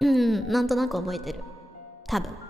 うんなんとなく覚えてる。多分。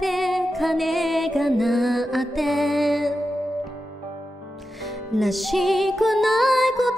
で鐘が鳴って。らしくない言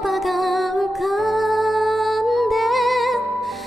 葉が浮かんで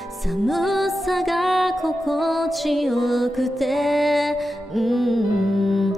寒さが心地よくて。うん。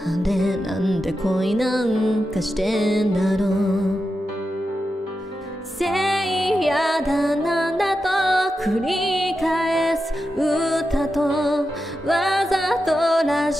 あれなんで恋なんかしてんだろう。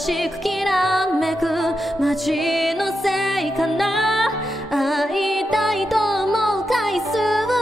しくきらめく街のせいかな会いたいと思う回数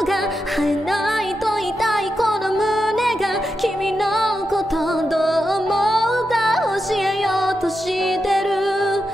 が会えないと痛いこの胸が君のことどう思うか教えようとしてる。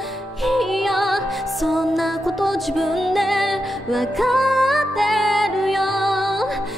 いやそんなこと自分でわかってるよ。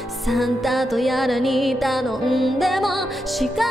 サンタとやらに頼んでも仕方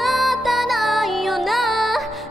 ないよな。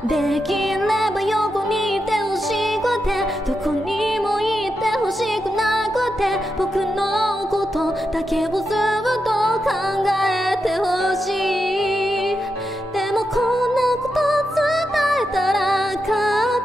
できれば横にいてほしくてどこにもいてほしくなくて僕のことだけをずっと考えてほしい。でもこんなこと伝えたらかっ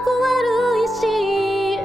こ悪いし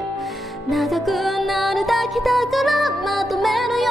長くなるだけだからまとめるよ。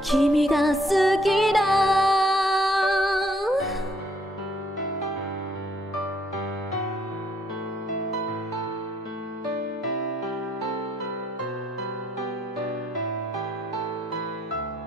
君が好きだ。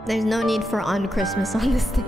There's no need for on Christmas on this thing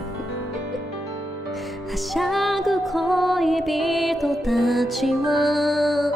はしゃぐ恋人たちは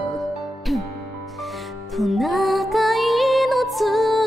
トナカイの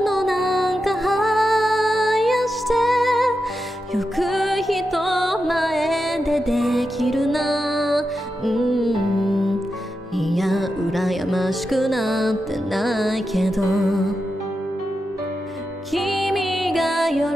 角なんか生やしてよく人前でできるなうんいや羨ましくなってないけど喜ぶ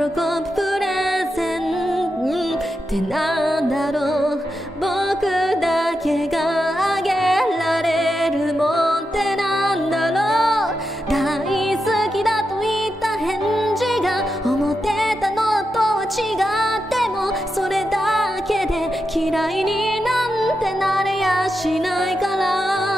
プレゼンってなんだろう僕だけがあげられるもんってなんだろう大好きだと言った返事が思ってたのとは違ってもそれだけで嫌いになんてなれやしないから。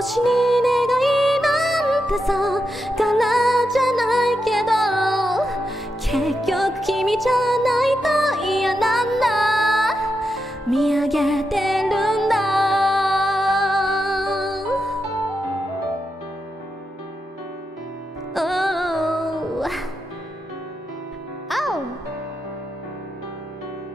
星に願いなんてさ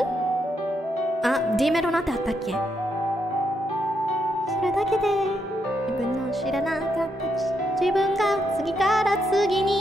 あ D メロなんてあったっけ？それだけで。自分の知らなかった。自分が次から次に。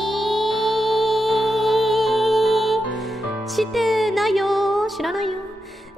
してないよ。知らないよ。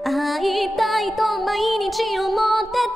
会いたいと毎日思っ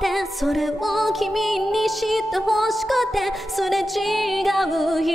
てて。それを君に知ってほしくて。すれ違う人混みに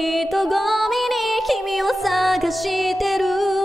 君を探してる。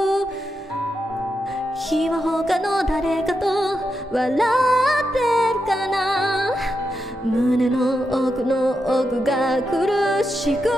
日は他の誰かと笑ってるかな？胸の奥の奥が苦しく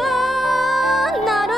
なる。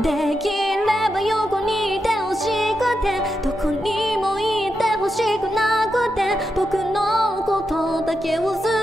できれば横にいてほしくてどこにもいてほしくなくて僕のことだけをず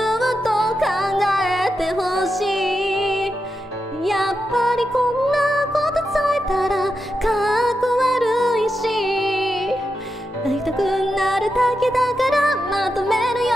たくなるだけだからまとめるよ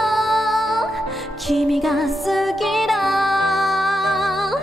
君が好きだな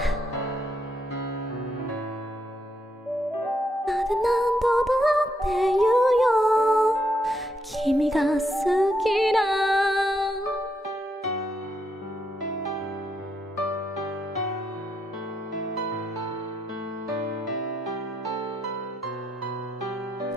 ぜ何度だって言うよ君が好き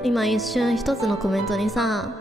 今一瞬一つのコメントにさ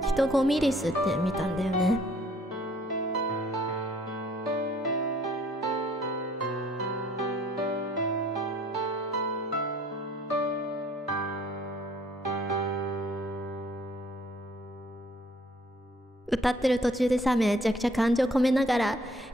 人5ミリスって見たんだよね。歌ってる途中でさめちゃくちゃ感情込めながら